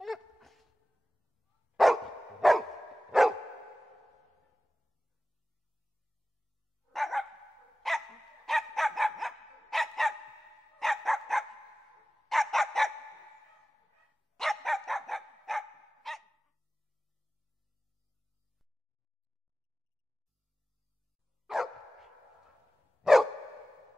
No.